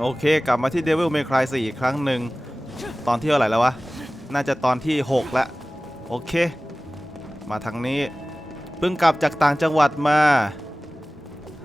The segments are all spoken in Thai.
โอเค กลับมาที่ Devil May Cry 4อีกครั้งหนึ่งตอนที่เท่าไหร่แล้ววะ น่าจะตอนที่6แล้วโอเค มาทางนี้ เพิ่งกลับจากต่างจังหวัดมา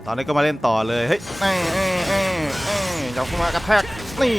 ตอนนี้ก็มาเล่นต่อเลย เฮ้ยเอ้ยเอ้ยเอ้ยเอ้ยจับเข้ามากระแทก นี่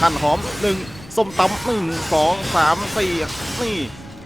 หั่นหอมหนึ่งส้มตำหนึ่งสองสามสี่นี่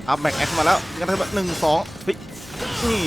อัพแม็กแอคมาแล้วกันทั้งหนึ่งสองเฮ้ยนี่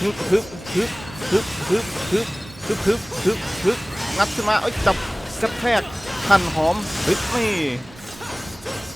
ฮึบฮึบฮึบฮึบฮึบฮึบฮึบฮึบฮึบฮึบงัดขึ้นมาเอ้ยจับ กระแทกหั่นหอมเฮ้ยนี่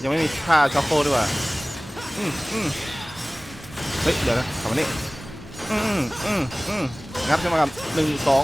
ยังไม่มีท่าช็อกโกด้วยว่ะอืมอืมเฮ้ย เดี๋ยวนะทำอันนี้อืมอืมอืมงัดขึ้นมากันหนึ่งสอง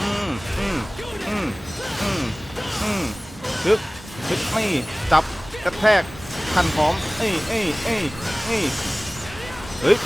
อืมอืมอืมอืมอืมฮึบฮึบไม่จับกระแทกหั่นหอม เอ้ยเอ้ยเอ้ยเอ้ยเฮ้ย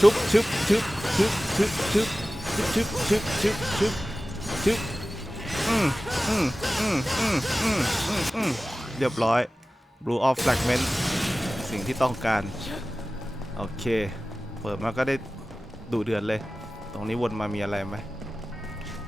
ชุบชุบชุบชุบชุบชุบชุบชุบชุบชุบชุบ อืมอืมอืมอืมอืมอืมอืมเรียบร้อย Blue of Fragment สิ่งที่ต้องการ โอเค เปิดมาก็ได้ดูเดือดเลย ตรงนี้วนมามีอะไรไหม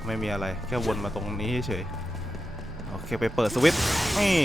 ไม่มีอะไร แค่วนมาตรงนี้เฉย โอเค ไปเปิดสวิตช์นี่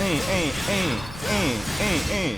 นี่เอ้ยเอ้ยเอ้ยเอ้ยเอ้ย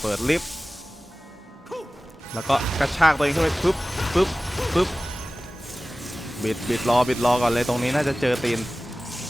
เปิดลิฟต์แล้วก็กระชากตัวเองขึ้นไปปึ๊บปึ๊บปึ๊บ บิดบิดรอบิดรอก่อนเลยตรงนี้น่าจะเจอตีน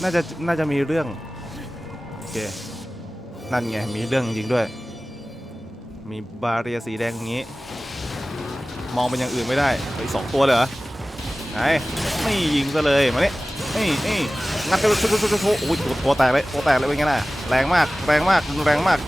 น่าจะน่าจะมีเรื่องโอเคนั่นไงมีเรื่องจริงด้วย มีบาเรียสีแดงอย่างนี้ มองเป็นอย่างอื่นไม่ได้ไปสองตัวเลยเหรอไหนไม่ยิงซะเลยมาเนี่ยนี่นี่งัดกันชุบชุบชุบชุบโอ้ยตัวตัวแตกเลยตัวแตกเลยเป็นไงล่ะแรงมากแรงมากรุนแรงมาก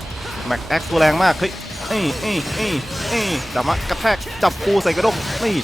แม็กแอ็กตัวแรงมากเฮ้ยนี่นี่นี่นี่จับมากระแทกจับปูใส่กระด้งนี่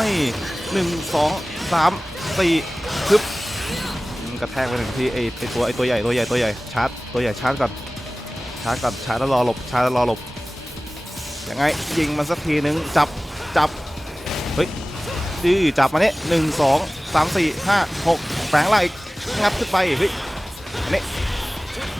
นี่หนึ่งสอง สามสี่คึบกระแทกไปหนึ่งทีไอไอตัวไอตัวใหญ่ตัวใหญ่ตัวใหญ่ชาร์จตัวใหญ่ชาร์จก่อนชาร์จก่อนชาร์จแล้วรอหลบชาร์จแล้วรอหลบยังไงยิงมันสักทีนึงจับจับเฮ้ยดื้อจับมาเนี่ยหนึ่งสองสามสี่ห้าหกแฝงไล่งับขึ้นไปเฮ้ยอันนี้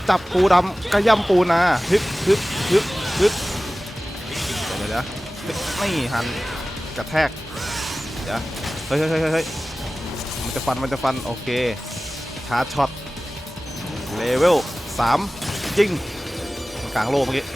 จับปูดำกระยำปูนาฮึบฮึบฮึบฮึบเดี๋ยวเดี๋ยวไม่หันกระแทกเดี๋ยวยเฮ้ยเฮ้ยเฮ้ย มันจะฟันมันจะฟันโอเคชาร์จช็อตเลเวลสามยิงกลางโลกเมื่อกี้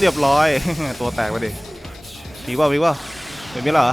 เรียบร้อย ตัวแตกไปดิมีว่ามีว่าไม่มีเหรอ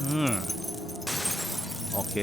อืมโอเค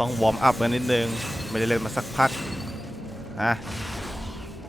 ต้องวอร์มอัพกันนิดนึง ไม่ได้เล่นมาสักพักอะ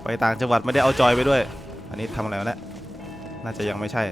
ไปต่างจังหวัดไม่ได้เอาจอยไปด้วย อันนี้ทำอะไรวะเนี่น่าจะยังไม่ใช่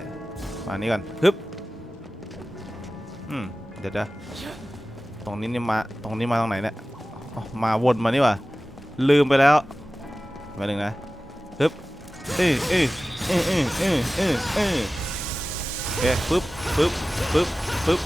มาอันนี้ก่อนฮึบ อืมเดี๋ยวเดี๋ยวตรงนี้นี่มา ตรงนี้มาตรงไหนเนี่ยมาวนมานี่ว่าลืมไปแล้วมาหนึ่งนะฮึบเอ้ยเอ้ยเอ้ยเอ้ยเอ้ยเอ้ยเอ้ยโอปึ๊บปึ๊บปึ๊บปึ๊บ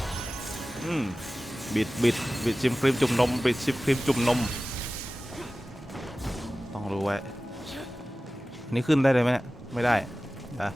อืมบิดบิดบิดชิมครีมจุ่มนมบิดชิมครีมจุ่มนม ต้องรู้ไว้นี่ขึ้นได้เลยไหมเนี่ยไม่ได้อะ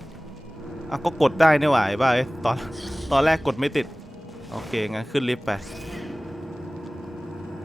อะก็กดได้นี่หว่าไอ้บ้าเอ้ตอนตอนแรกกดไม่ติด โอเค งั้นขึ้นลิฟต์ไป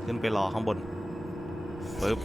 ขึ้นไปรอข้างบนปึ๊บ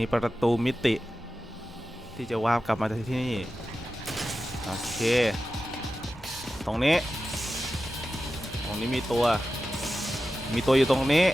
มีประตูมิติ ที่จะวาบกลับมาจากที่นี่ โอเค ตรงนี้ ตรงนี้มีตัว มีตัวอยู่ตรงนี้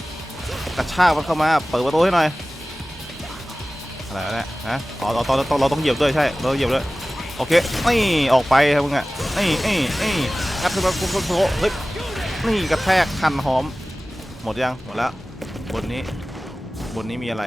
กระชากมันเข้ามา เปิดประตูให้หน่อย อะไรวะฮะอ๋อเราต้องเราต้องเหยียบด้วยใช่ เราต้องเหยียบด้วย โอเคนี่ออกไปครับมึงอะนี่นี่นี่งัดขึ้นมาปุ๊บปุ๊บเฮ้ยนี่กระแทกหั่นหอม หมดยังหมดแล้วบนนี้ บนนี้มีอะไร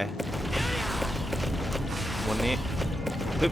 บนนี้ปึ๊บ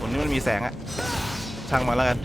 บนนี้มันมีแสงอะช่างมาแล้วกัน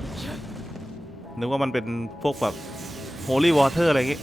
นึกว่ามันเป็นพวกแบบ holy water อะไรอย่างงี้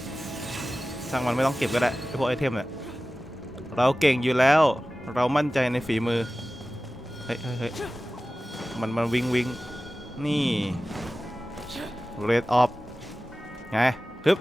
ช่างมันไม่ต้องเก็บก็ได้ไอพวกไอเทมเนี่ยเราเก่งอยู่แล้ว เรามั่นใจในฝีมือ เฮ้ยเฮ้ย มันมันวิงวิงนี่ red off ไงทึบ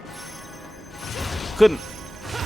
ขึ้น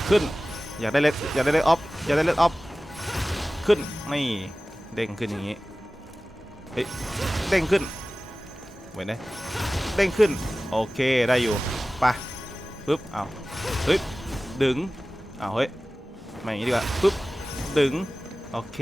ขึ้น อยากได้เลดอยากได้เลดออฟอยากได้เลดออฟขึ้นไม่เด้งขึ้นอย่างนี้เฮ้ยเด้งขึ้นเหมือนนะเด้งขึ้น โอเคได้อยู่ไปะปึ๊บเอาเฮ้ยดึงเอาเฮ้ยมาอย่างนี้ดีกว่าปึ๊บดึงโอเค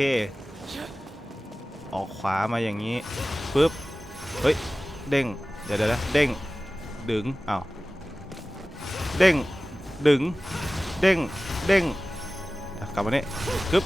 ออกขวามาอย่างนี้ปึ๊บเฮ้ยเด้งเดี๋ยวเดี๋ยวนะเด้งดึงอ้าวเด้งดึงเด้งเด้งกลับมานี่กึ๊บ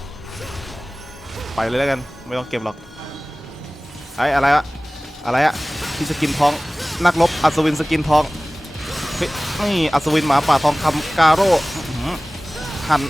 ไปเลยแล้วกันไม่ต้องเก็บหรอกไอ้อะไรอะอะไรอะที่สกินทองนักรบอัศวินสกินทองเฮ้ยนี่อัศวินหมาป่าทองคำกาโร่อื้อหือหัน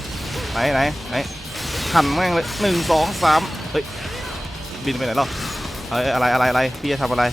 ไหนไหนไหนหันแม่งเลยหนึ่งสองสามเฮ้ย บินไปไหนหรอเอ้ยอะไรอะไรอะไรพี่จะทำอะไร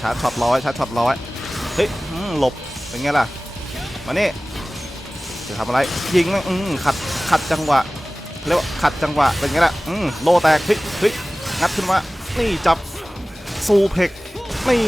ชาร์จช็อตร้อยชาร์จช็อตร้อยเฮ้ยหลบเป็นไงล่ะมานี่จะทำอะไรยิงอืมขัดขัดจังหวะเรียกว่าขัดจังหวะเป็นไงล่ะอืมโลแตกเฮ้ยเฮ้ยงัดขึ้นมานี่จับซูเพกนี่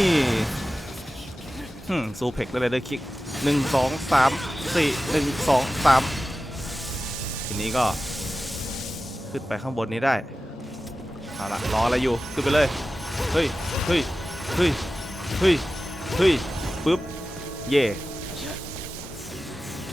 อืมซูเพกได้เลยเดอร์คิกหนึ่งสองสามสี่หนึ่งสองสามทีนี้ก็ ขึ้นไปข้างบนนี้ได้ เอาละรออะไรอยู่ขึ้นไปเลยเฮ้ยเฮ้ยเฮ้ยเฮ้ยเฮ้ยปึ๊บเย่โอเค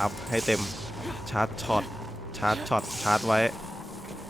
อัพให้เต็มชาร์จช็อตชาร์จช็อตชาร์จไว้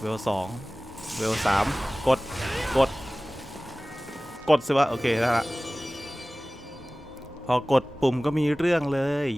เวลสองเวลสามกดกด กดสิวะโอเคแล้วละพอกดปุ่มก็มีเรื่องเลย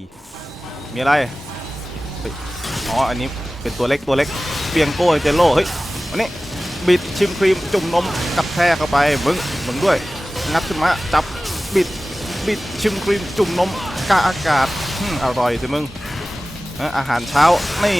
มีอะไรอ๋ออันนี้เป็นตัวเล็กตัวเล็กเปียงโก้เจโร่เฮ้ยอันนี้ บิดชิมครีมจุ่มนมกับแทกเข้าไปมึงมึงด้วย งัดขึ้นมาจับบิดบิดชิมครีมจุ่มนมกาอากาศอร่อยสิมึงอาหารเช้านี่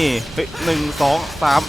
หนึ่งสองสาม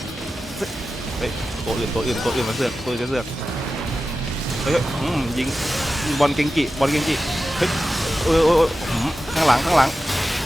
เฮ้ยตัวอื่นตัวอื่นตัวอื่นมาเสือกตัวอื่นจะเสือกเฮ้ยยิงบอลเกงกิบอลเกงกิเฮ้ยเออเออเอออืมข้างหลังข้างหลัง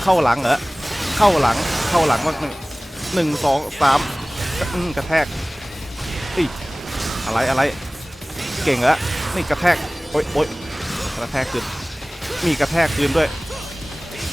เข้าหลังเหรอเข้าหลังเข้าหลังว่าหนึ่งหนึ่งสองสามกระแทกอี อะไรอะไรเก่งแล้วนี่กระแทกโอ๊ยโอ๊ยกระแทกคืนมีกระแทกคืนด้วย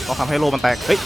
ต้องทำให้โลมันแตกเฮ้ย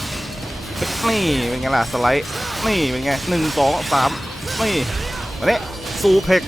นี่เป็นไงล่ะสไลด์นี่เป็นไงหนึ่งสองสามนี่มาเนี่ยซูเพก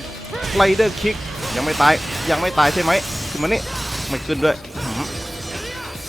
ไลเดอร์คิกยังไม่ตายยังไม่ตายใช่ไหมขึ้นมานี่ไม่ขึ้นด้วย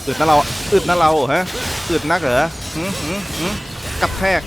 อึดนะเราอึดนะเราฮะอึดนักเหรอหืมหืมหืมกระแทก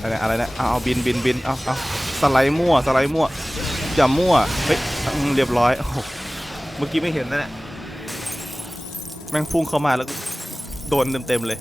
อะไรเนี่ยอะไรเนี่ยเอาเอาบินบินบินเอาเอา สไลด์มั่วสไลด์มั่วอย่ามั่วเฮ้ยเรียบร้อยเมื่อกี้ไม่เห็นนะเนี่ยแม่งพุ่งเข้ามาแล้วโดนเต็มๆเลย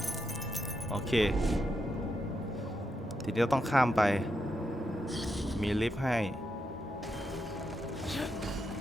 โอเค ทีนี้เราต้องข้ามไป มีลิฟต์ให้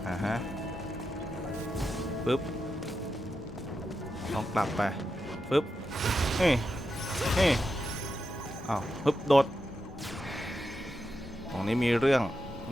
อ่าฮะปึ๊บลองกลับไปปึ๊บเฮ้ยเฮ้ยอ้าวปึ๊บโดด ตรงนี้มีเรื่อง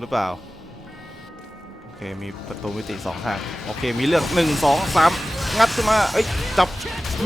หรือเปล่า โอเค มีประตูมิติสองทาง โอเค มีเรื่องหนึ่งสองสามงัดขึ้นมา เอ้ย จับ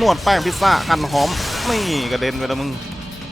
นวดแป้งพิซซ่าหั่นหอมนี่กระเด็นไปแล้วมึง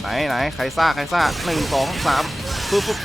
ไหนไหนใครซ่าใครซ่าหนึ่งสองสามปุ๊บปุ๊บ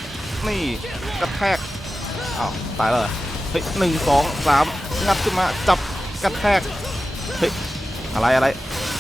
นี่กระแทกอ้าวตายแล้วเหรอเฮ้ยหนึ่งสองสามงัดขึ้นมา จับกระแทก เฮ้ย อะไรอะไร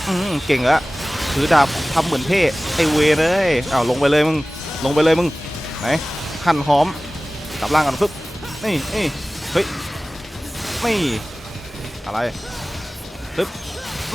อืมเก่งอะถือดาบทำเหมือนเท่ไอเวเลยอ้าวลงไปเลยมึง ลงไปเลยมึง ไหนหั่นหอมกลับล่างกันปึ๊บนี่นี่เฮ้ยนี่อะไรปึ๊บ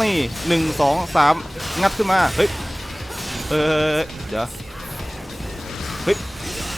นี่หนึ่งสองสามงัดขึ้นมาเฮ้ยเออเดี๋ยวเฮ้ย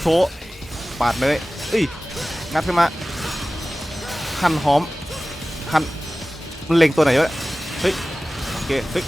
โชว์ปาดไปเลยเอ้ยงัดขึ้นมาหั่นหอมหั่นมันเล็งตัวไหนวะเฮ้ยโอเคเฮ้ย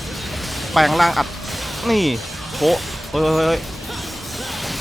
แปลงล่างอัดนี่โชว์เฮ้ย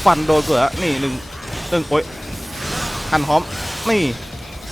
ฟันโดนเสือนี่หนึ่งหนึ่งโอ้ยหันหอมนี่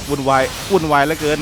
วุ่นวายวุ่นวายเหลือเกิน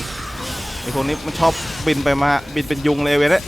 ไอพวกนี้มันชอบบินไปมาบินเป็นยุงเลยเว้ยนี่ย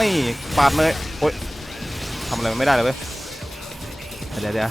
นี่ปาดเลยโอ้ยทำอะไรไม่ได้เลยเว้ยเดี๋ยวเดี๋ยว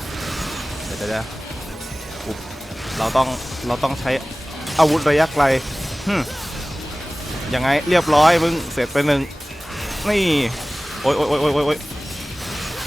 เดี๋ยวเดี๋ยวเราต้องเราต้องใช้อาวุธระยะไกลฮึยังไงเรียบร้อยมึงเสร็จไปหนึ่งนี่โอ้ยโอ้ยโอ้ยโอ้ยโอ้ย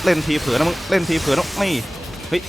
เล่นทีเผือนะมึงเล่นทีเผือนะนี่ เฮ้ย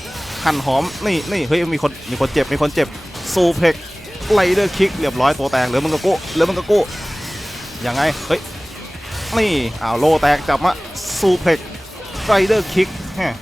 หั่นหอมนี่นี่เฮ้ยมีคนมีคนเจ็บมีคนเจ็บซูเพกไลเดอร์คิกเรียบร้อยตัวแตกเหลือมึงกับกูเหลือมึงกับกูยังไงเฮ้ยนี่อ้าวโลแตกจับมาซูเพกไลเดอร์คิกฮะ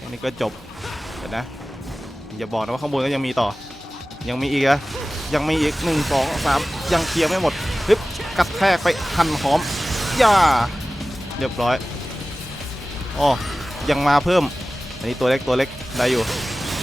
อันนี้ก็จบเดี๋ยวนะอย่าบอกนะว่าข้างบนก็ยังมีต่อ ยังมีอีกอะยังมีอีกหนึ่งสองสามยังเคลียร์ไม่หมดฮึบกระแทกไปหั่นหอมย่าเรียบร้อยอ๋อยังมาเพิ่ม อันนี้ตัวเล็กตัวเล็กได้อยู่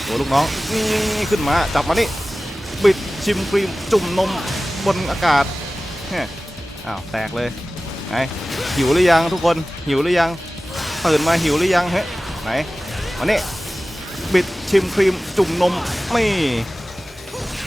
ตัวลูกน้องนี่ขึ้นมาจับมานี่บิดชิมครีมจุ่มนมบนอากาศแฮะอ้าวแตกเลยไงหิวหรือยังทุกคนหิวหรือยังตื่นมาหิวหรือยังเฮ้ยไหนมานี่บิดชิมครีมจุ่มนมนี่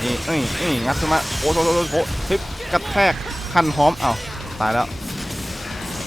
นี่นี่นี่งัดขึ้นมาโอ้โหโอ้โหโอ้โหเฮ้ยกระแทกหั่นหอมอ้าวตายแล้ว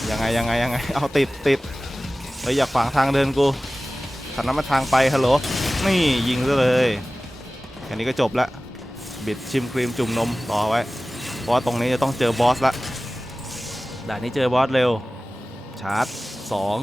ยังไงยังไงยังไงเอาติดติดเฮ้ยอยาขวางทางเดินกู ถัดน้ำมาทางไปฮัลโหลนี่ยิงซะเลยแค่นี้ก็จบละบิดชิมครีมจุ่มนมรอไว้ เพราะว่าตรงนี้จะต้องเจอบอสละด่านนี้เจอบอสเร็ว ชาร์จสอง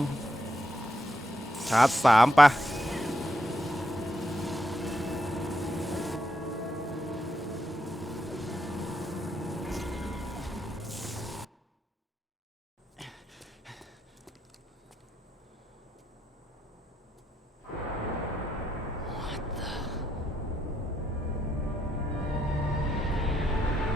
ชาร์จสามปะ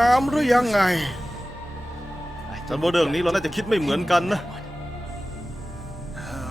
งดงามหรือยังไง ฉันว่าเรื่องนี้เราน่าจะคิดไม่เหมือนกันนะ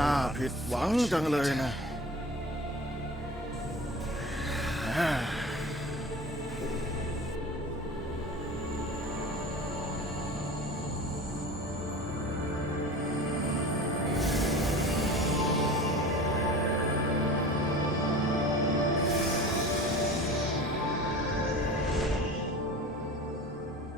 น่าผิดหวังจังเลยนะ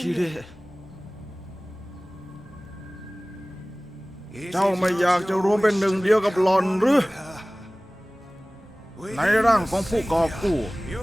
ชิเดเจ้าไม่อยากจะรวมเป็นหนึ่งเดียวกับหลอนหรือ ในร่างของผู้กอบกู้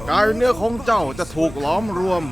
กายเนื้อของเจ้าจะถูกหล้อมรวม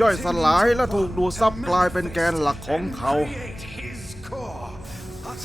ย่อยสลายและถูกดูดซับกลายเป็นแกนหลักของเขา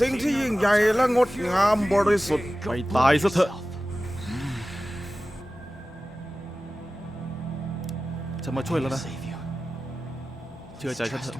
สิ่งที่ยิ่งใหญ่และงดงามบริสุทธิ์ไปตายซะเถอะฉันมาช่วยแล้วนะ เชื่อใจฉันเถอะ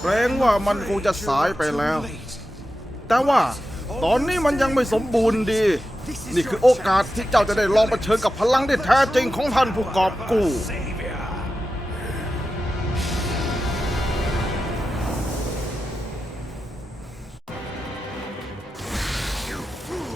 เกรงว่ามันคงจะสายไปแล้ว แต่ว่าตอนนี้มันยังไม่สมบูรณ์ดี นี่คือโอกาสที่เจ้าจะได้ลองเผชิญกับพลังที่แท้จริงของท่านผู้กอบกู้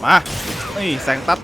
มานี่แสงตัด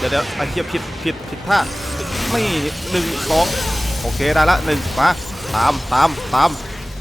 เดี๋ยวเดี๋ยวไอ้เทียผิดผิดผิดท่านี่หนึ่งสองโอเคได้ละหนึ่งมาตามตามตาม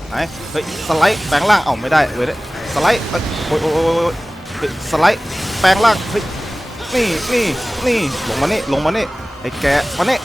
ไหนเฮ้ยสไลด์แปลงร่างเอ้าไม่ได้เว้ยสไลด์เอ้ยโอ้ยโอ้ยโอ้ยโอ้ยเฮ้ยสไลด์แปลงร่างเฮ้ยนี่นี่นี่ลงมานี่ลงมานี่ไอ้แกมานี่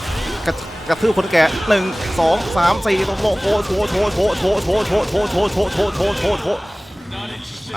กระกระทืบคนแกหนึ่งสองสามสี่โถโถโถโถโถโถโถโถโถโถโถโถโถโถโถ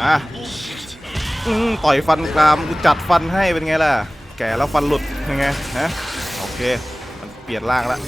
อะอืมต่อยฟันกรามกูจัดฟันให้เป็นไงล่ะ แก่แล้วฟันหลุดยังไงฮะโอเค มันเปลี่ยนร่างแล้ว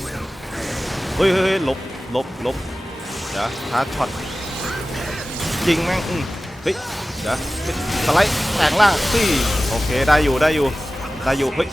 เฮ้ยเฮ้ยลบลบลบเดี๋ยวชาช็อตยิงแม่งอืมเฮ้ยเดี๋ยวสไลด์แปลงร่างสิโอเคได้อยู่ได้อยู่ได้อยู่เฮ้ย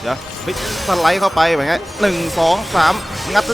เดี๋ยวเฮ้ยสไลด์เข้าไปแบบไงหนึ่งสองสามงัด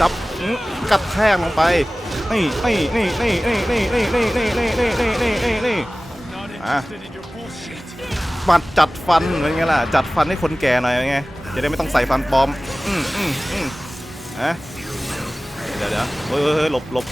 จับกระแทกลงไปนี่นี่นี่นี่นี่นี่นี่นี่นี่นี่นี่นี่นี่นี่นี่อะ ปัดจัดฟันเป็นไงล่ะ จัดฟันให้คนแก่หน่อยไง จะได้ไม่ต้องใส่ฟันปลอม อืมอืมอืมฮะเดี๋ยวเดี๋ยวเฮ้ยเฮ้ยหลบหลบ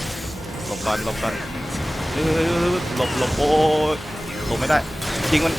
หลบก่อนหลบก่อนเฮ้ยเฮ้ยเฮ้ยหลบหลบโอ้หลบไม่ได้ยิงมัน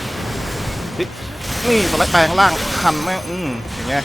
นี่สไลด์แปลงล่างหันแม่งอืมอย่างเงี้ย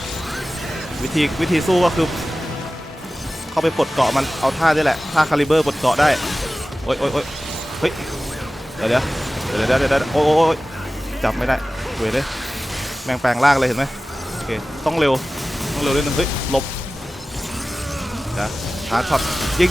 วิธีวิธีสู้ก็คือ เข้าไปปลดเกาะมันเอาท่านี่แหละท่าคาลิเบอร์ปลดเกาะได้โอ้ยโอ้ยโอ้ยเฮ้ยเดี๋ยวเดี๋ยวเดี๋ยวเดี๋ยวเดี๋ยวเดี๋ยวโอ้ย จับไม่ได้เวยเลยแมงแปลงล่างเลยเห็นไหมโอเคต้องเร็วต้องเร็วนิดนึงเฮ้ยหลบนะชาร์จช็อตยิง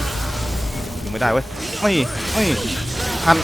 ยิงไม่ได้เว้ยไม่ไม่ทัน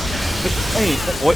ไม่โอ้ย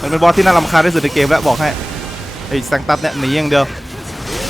มันเป็นบอสที่น่ารำคาญที่สุดในเกมแล้วบอกให้ไอ้แซงตัดเนี่ยหนีอย่างเดียว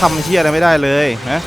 ทำเชี่ยอะไรไม่ได้เลยนะ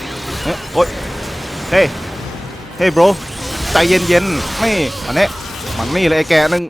เฮ้ยโอ้ยเฮ้ยเฮ้ย bro ใจเย็นๆไม่อันนี้มันนี่เลยไอ้แกนึง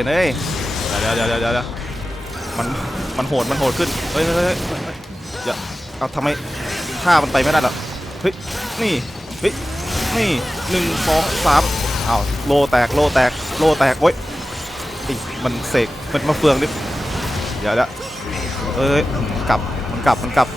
วนเอ้ยเดี๋ยวเดี๋ยวเดี๋ยวเดี๋ยวมันมันโหดมันโหดขึ้นเฮ้ยเฮ้ยเฮ้ยเฮ้ยอย่าเอาทำไมฆ่ามันไปไม่ได้หรอเฮ้ยนี่เฮ้ยนี่หนึ่งสองสามอ้าวโลแตกโลแตกโลแตกโอ้ยไอ้มันเสกมันมาเฟืองดิเดี๋ยวเดี๋ยวเอ้ยมันกลับมันกลับมันกลับ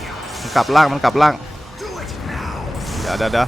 มันกลับล่างมันกลับล่างเดี๋ยวเดี๋ยวเดี๋ยว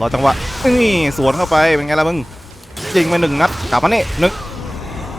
รอจังหวะนี่สวนเข้าไปเป็นไงล่ะมึงยิงไปหนึ่งนัดกลับมานี่หนึ่ง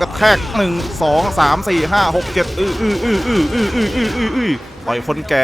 กระแทกหนึ่งสองสามสี่ห้าหกเจ็ดอืออืออืออืออืออืออืออืออือต่อยคนแก่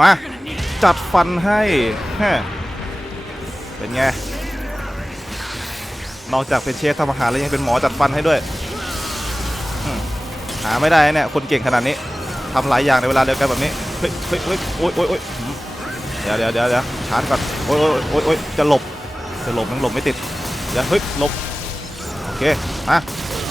มา จัดฟันให้ฮเป็นไง นอกจากเป็นเชฟทำอาหารแล้วยังเป็นหมอจัดฟันให้ด้วยหาไม่ได้เนี่ยคนเก่งขนาดนี้ทำหลายอย่างในเวลาเดียวกันแบบนี้เฮ้ยเฮ้ยเฮ้ยโอ๊ยโอ๊ยโอ๊ยเดี๋ยวเดี๋ยวเดี๋ยวเดี๋ยวชาร์จก่อนโอ๊ยโอ๊ยโอ๊ยโอ๊ยจะหลบจะหลบมันหลบไม่ติดเดี๋ยวเฮ้ยหลบโอเคมา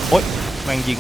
โอ๊ยแม่งยิง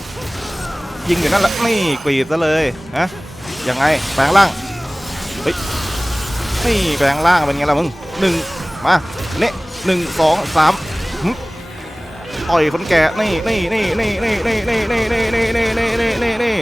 ยิงอยู่นั่นแหละนี่กรีดซะเลยฮะยังไงแปลงร่างเฮ้ยนี่แปลงร่างเป็นไงล่ะมึงหนึ่งมาเนี่ยหนึ่งสองสามต่อยคนแก่นี่นี่นี่นี่นี่นี่นี่นี่นี่นี่นี่นี่นี่นี่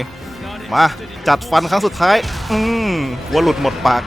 มาจัดฟันครั้งสุดท้าย อืมหัวหลุดหมดปาก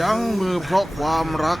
ยั้งมือเพราะความรัก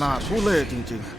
น่าทุเลศจริงๆ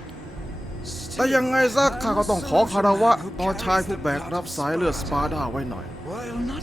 แต่ยังไงซะข้าก็ต้องขอคารวะต่อชายผู้แบกรับสายเลือดสปาร์ดาไว้หน่อย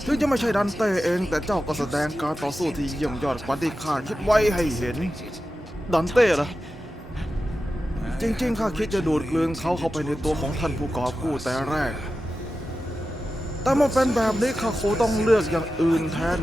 ถึงจะไม่ใช่ดันเต้เอง แต่เจ้าก็แสดงการต่อสู้ที่เยี่ยมยอดกว่าที่ข้าคิดไว้ให้เห็น ดันเต้เหรอ จริงๆข้าคิดจะดูดกลืนเขาเข้าไปในตัวของท่านผู้กอบกู้แต่แรก แต่มันเป็นแบบนี้ข้าคงต้องเลือกอย่างอื่นแทน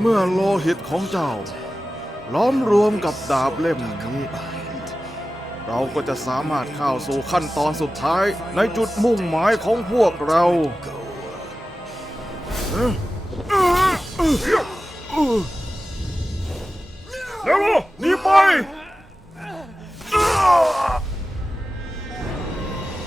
เมื่อโลหิตของเจ้า ล้อมรวมกับดาบเล่มนี้ เราก็จะสามารถเข้าสู่ขั้นตอนสุดท้ายในจุดมุ่งหมายของพวกเราเร็วหนีไป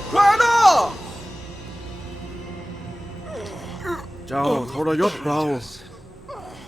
แควโดเจ้าทรยศเรา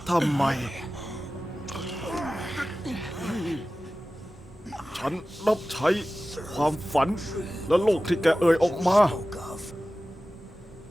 ทำไม ฉันรับใช้ความฝันและโลกที่แกเอ่ยออกมา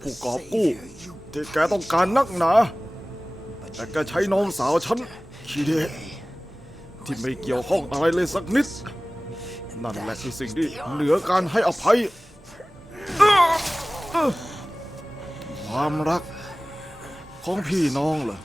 ผู้กอบกู้ที่แกต้องการนักหนา แต่แกใช้น้องสาวฉันคีเดะที่ไม่เกี่ยวข้องอะไรเลยสักนิด นั่นแหละคือสิ่งที่เหนือการให้อภัย ความรักของพี่น้องเหรอ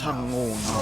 ช่างโง่เง่า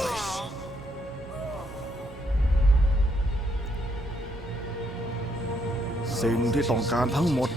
สิ่งที่ต้องการทั้งหมด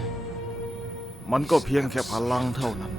มันก็เพียงแค่พลังเท่านั้น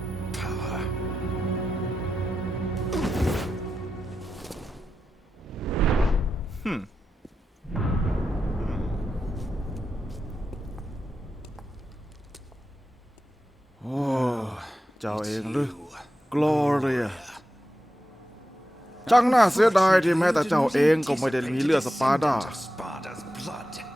โอ้ เจ้าเองหรือ กลอเรียจังน่าเสียดายที่แม้แต่เจ้าเองก็ไม่ได้มีเลือดสปาร์ดา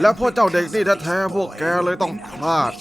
และเพราะเจ้าเด็กนี่แท้ๆพวกแกเลยต้องพลาด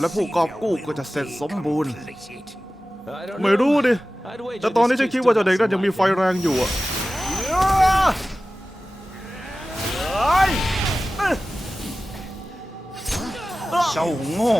และผู้กอบกู้ก็จะเสร็จสมบูรณ์ ไม่รู้ดิ แต่ตอนนี้ฉันคิดว่าเจ้าเด็กนั่นยังมีไฟแรงอยู่อะเจ้าโง่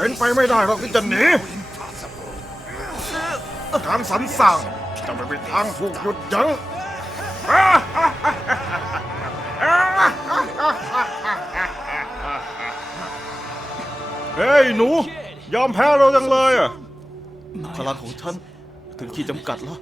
เป็นไปไม่ได้หรอกที่จะหนีการสรรสร้างจะไม่เป็นทางถูกหยุดยั้ง เฮ้ยหนู ยอมแพ้เราจังเลยอะพลังของฉัน ถึงขีดจำกัดแล้ว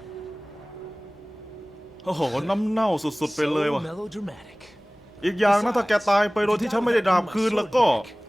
โอ้โห น้ำเน่าสุดๆไปเลยว่ะ melodramatic. อีกอย่างนะถ้าแกตายไปโดยที่ฉันไม่ได้ดาบคืนแล้วก็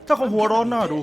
ถ้าคงหัวร้อนหน้าดู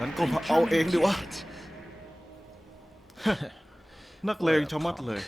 งั้นก็มาเอาเองดีวะ นักเลงชะมัดเลย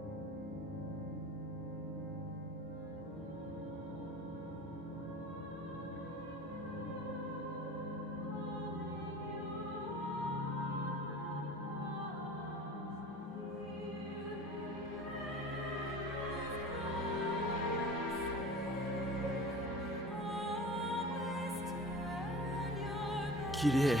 คิเดะ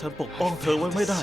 ฉันปกป้องเธอไว้ไม่ได้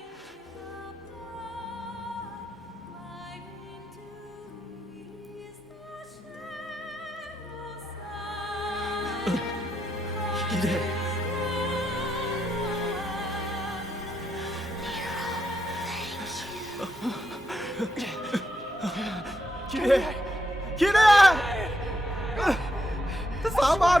ถ้าสาบาน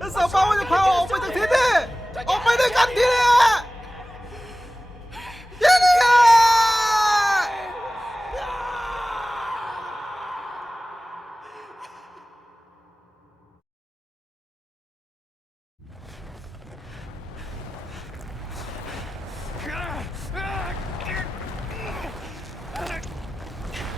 ถ้าสาบานว่าจะพ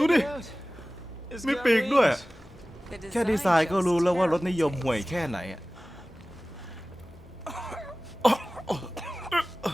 ดูดิ มีปีกด้วย แค่ดีไซน์ก็รู้แล้วว่ารถนิยมห่วยแค่ไหนอะ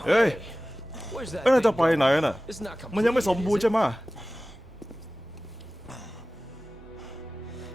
เฮ้ยเอ้ยน่าจะไปไหนน่ะ มันยังไม่สมบูรณ์ใช่ไหมะ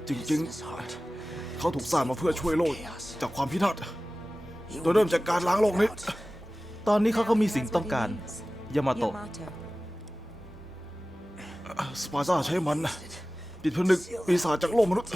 จริงๆ เขาถูกสร้างมาเพื่อช่วยโลกจากความพินาศโดยเริ่มจากการล้างโลกนี้ ตอนนี้เขาก็มีสิ่งต้องการ ยามาโตะ สปาซ่าใช้มันนะปิดผนึกปีศาจจากโลกมนุษย์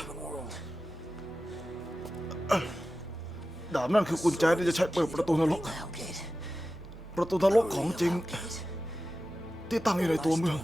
ดาบนั่นคือกุญแจที่จะใช้เปิดประตูนรก ประตูนรกของจริง ที่ตั้งอยู่ในตัวเมือง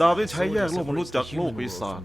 ดาบที่ใช้แยกโลกมนุษย์จากโลกปีศาจ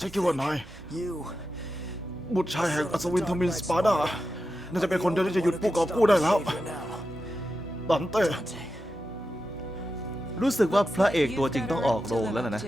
ฉันคิดว่านายบุตรชายแห่งอัศวินทมินสปาร์ดาน่าจะเป็นคนเดียวที่จะหยุดผู้กอบกู้ได้แล้วดันเต้ รู้สึกว่าพระเอกตัวจริงต้องออกโรงแล้วนะ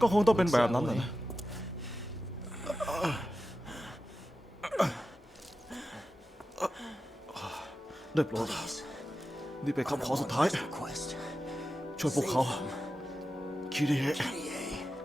ก็คงต้องเป็นแบบนั้นแหละนะได้โปรดนี่เป็นคำขอสุดท้าย ช่วยพวกเขา คิริเอะ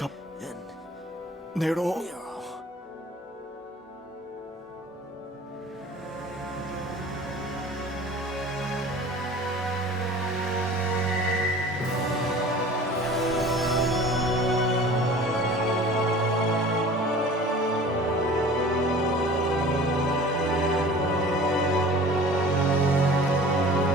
กับเนโร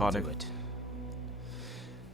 การเอง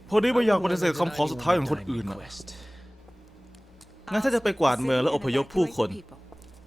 พอดีไม่อยากปฏิเสธคำขอสุดท้ายของคนอื่นน่ะงั้นถ้าจะไปกวาดเมืองแล้วอพยพผู้คน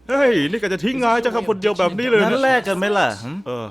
เฮ้ย นี่ก็จะทิ้งงานจะคำคนเดียวแบบนี้เลยงั้นะนแลกกันไหมล่ะหึเออ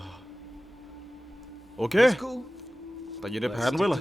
โอเค แต่อยู่ในแผนไว้ล่ะ